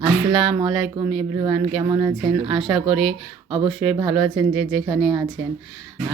আসসালামু আলাইকুম এভরিওয়ান কেমন আছেন? আশা করি অবশ্যই ভালো আছেন যে যেখানে আছেন।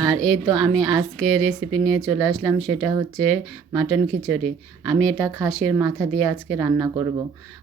আর এই তো আমি আজকে রেসিপি নিয়ে চলে আসলাম সেটা হচ্ছে মাটন খিচুড়ি। আমি এটা খাসির মাথা দিয়ে আজকে রান্না করব।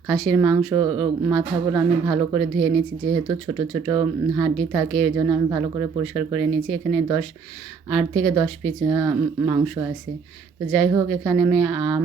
খাসির মাংস মাথাগুলো আমি ভালো করে ধুয়ে নিয়েছি যেহেতু ছোট ছোট হাড্ডি থাকে এই জন্য আমি ভালো করে পরিষ্কার করে নিয়েছি। এখানে দশ আট থেকে দশ পিস মাংস আছে। তো যাই হোক এখানে আমি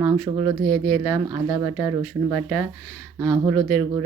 মাংসগুলো ধুয়ে দিলাম আদা বাটা রসুন বাটা হলুদের গুঁড়া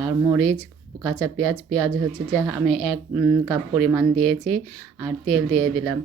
আর মরিচ, কাঁচা পেঁয়াজ। পেঁয়াজ হচ্ছে যে আমি এক কাপ পরিমাণ দিয়েছি আর তেল দিয়ে দিলাম।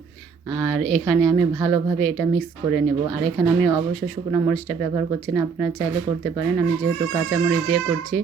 আর এখানে আমি ভালোভাবে এটা মিক্স করে নেব। আর এখানে আমি অবশ্য শুকনো মরিচটা ব্যবহার করছি না, আপনারা চাইলে করতে পারেন। আমি যেহেতু কাঁচা মরিচ দিয়ে করছি,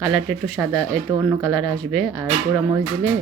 কালারটা একটু সাদা, একটু অন্য কালার আসবে। আর গুঁড়া মরিচ দিলে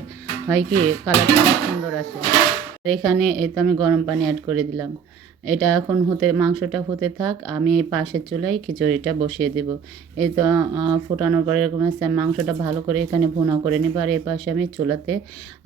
হয় কি, কালারটা সুন্দর আসে। এখানে এই তো আমি গরম পানি অ্যাড করে দিলাম। এটা এখন হতে মাংসটা হতে থাক আমি এই পাশের চুলায় খিচুড়িটা বসিয়ে দেব। এই তো ফোটানোর পরে এরকম মাংসটা ভালো করে এখানে ভুনা করে নেব আর এই পাশে আমি চুলাতে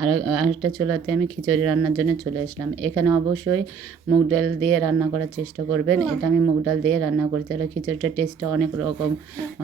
আর আরেকটা চুলাতে আমি খিচুড়ি রান্নার জন্য চলে আসলাম। এখানে অবশ্যই মুগ ডাল দিয়ে রান্না করার চেষ্টা করবেন। এটা আমি মুগ ডাল দিয়ে রান্না করি তাহলে খিচুড়িটার টেস্টটা অনেক রকম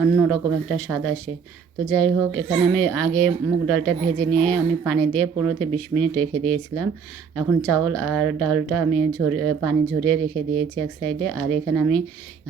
অন্য রকম একটা স্বাদ আসে। তো যাই হোক এখানে আমি আগে মুগ ডালটা ভেজে নিয়ে আমি পানি দিয়ে পনেরো থেকে বিশ মিনিট রেখে দিয়েছিলাম। এখন চাউল আর ডালটা আমি ঝরে, পানি ঝরিয়ে রেখে দিয়েছি এক সাইডে। আর এখানে আমি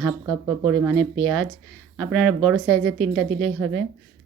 হাফ কাপ পরিমাণে পেঁয়াজ। আপনারা বড় সাইজে তিনটা দিলেই হবে।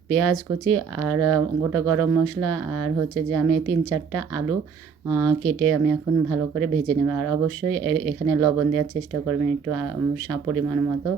পেঁয়াজ কুচি আর গোটা গরম মশলা আর হচ্ছে যে আমি তিন চারটা আলু কেটে আমি এখন ভালো করে ভেজে নেব। আর অবশ্যই এখানে লবণ দেওয়ার চেষ্টা করবেন একটু পরিমাণ মতো।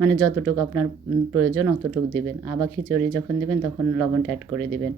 মানে যতটুকু আপনার প্রয়োজন অতটুকু দিবেন। আবার খিচুড়ি যখন দেবেন তখন লবণটা অ্যাড করে দিবেন।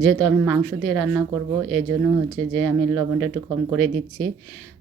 যেহেতু আমি মাংস দিয়ে রান্না করব এই জন্য হচ্ছে যে আমি লবণটা একটু কম করে দিচ্ছি।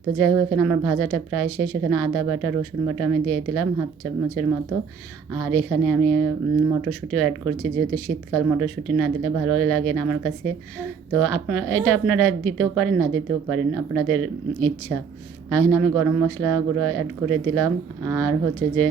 তো যাই হোক, এখানে আমার ভাজাটা প্রায় শেষ। এখানে আদা বাটা, রসুন বাটা আমি দিয়ে দিলাম হাফ চামচের মতো। আর এখানে আমি মটরশুঁটিও অ্যাড করছি, যেহেতু শীতকাল, মটরশুঁটি না দিলে ভালো লাগে না আমার কাছে। তো আপনার এটা আপনারা দিতেও পারেন, না দিতেও পারেন, আপনাদের ইচ্ছা। এখানে আমি গরম মশলা গুঁড়ো অ্যাড করে দিলাম। আর হচ্ছে যে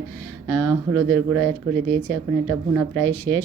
হলুদের গুঁড়ো অ্যাড করে দিয়েছি। এখন এটা ভুনা প্রায় শেষ।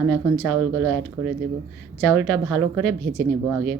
আমি এখন চাউলগুলো অ্যাড করে দেব। চাউলটা ভালো করে ভেজে নেব আগে।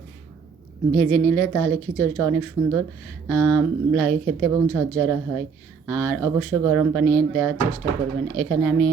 ভেজে নিলে তাহলে খিচুড়িটা অনেক সুন্দর লাগে খেতে এবং ঝরঝরা হয়। আর অবশ্যই গরম পানি দেওয়ার চেষ্টা করবেন। এখানে আমি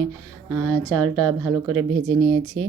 চালটা ভালো করে ভেজে নিয়েছি।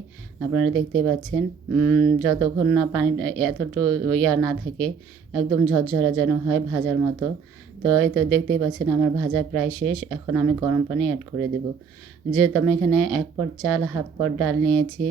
আপনারা দেখতে পাচ্ছেন যতক্ষণ না পানিটা এতটুকু ইয়া না থাকে, একদম ঝরঝরা যেন হয় ভাজার মতো। তো এই তো দেখতেই পাচ্ছেন আমার ভাজা প্রায় শেষ। এখন আমি গরম পানি অ্যাড করে দেব। যেহেতু আমি এখানে এক পট চাল, হাফ পট ডাল নিয়েছি,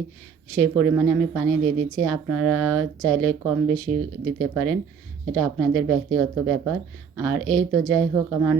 সেই পরিমাণে আমি পানি দিয়ে দিচ্ছি। আপনারা চাইলে কম বেশি দিতে পারেন। এটা আপনাদের ব্যক্তিগত ব্যাপার। আর এই তো যাই হোক, আমার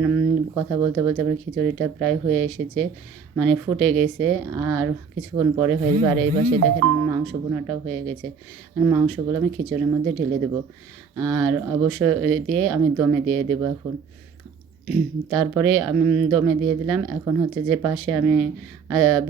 কথা বলতে বলতে আমার খিচুড়িটা প্রায় হয়ে এসেছে মানে ফুটে গেছে। আর কিছুক্ষণ পরে হয়ে যাবে। আর এই পাশে দেখেন মাংস বোনাটাও হয়ে গেছে। আর মাংসগুলো আমি খিচুড়ির মধ্যে ঢেলে দেবো। আর অবশ্য দিয়ে আমি দমে দিয়ে দেবো এখন। তারপরে আমি দমে দিয়ে দিলাম। এখন হচ্ছে যে পাশে আমি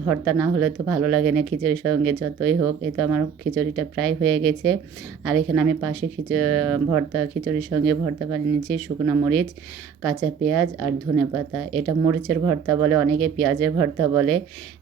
ভর্তা না হলে তো ভালো লাগে না খিচুড়ির সঙ্গে, যতই হোক এই তো আমার খিচুড়িটা প্রায় হয়ে গেছে। আর এখানে আমি পাশে খিচু, ভর্তা, খিচুড়ির সঙ্গে ভর্তা বানিয়ে নিয়েছি, শুকনো মরিচ, কাঁচা পেঁয়াজ আর ধনে পাতা। এটা মরিচের ভর্তা বলে, অনেকে পেঁয়াজের ভর্তা বলে,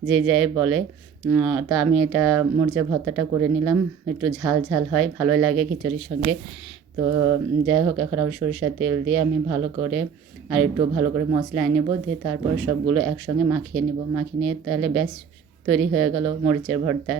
যে যাই বলে। তা আমি এটা মরিচের ভর্তাটা করে নিলাম। একটু ঝাল ঝাল হয়, ভালোই লাগে খিচুড়ির সঙ্গে। তো যাই হোক, এখন আমি সরিষার তেল দিয়ে আমি ভালো করে আর একটু ভালো করে মশলায় নেব, দিয়ে তারপর সবগুলো একসঙ্গে মাখিয়ে নেব। মাখিয়ে নিয়ে তাহলে ব্যাস, তৈরি হয়ে গেল মরিচের ভর্তা।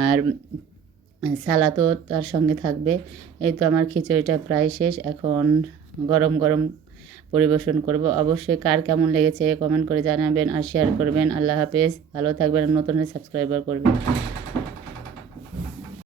আর সালাদও তার সঙ্গে থাকবে। এই তো আমার খিচুড়িটা প্রায় শেষ। এখন গরম গরম পরিবেশন করব। অবশ্যই কার কেমন লেগেছে কমেন্ট করে জানাবেন আর শেয়ার করবেন। আল্লাহ হাফেজ। ভালো থাকবেন নতুন সাবস্ক্রাইবার করবেন।